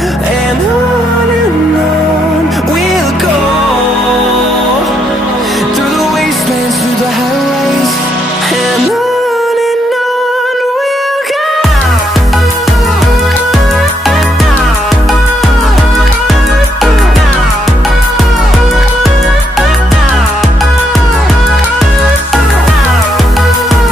and I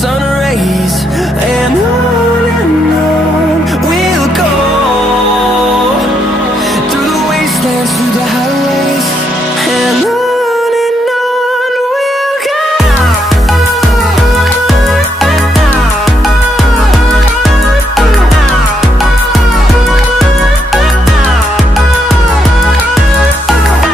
sun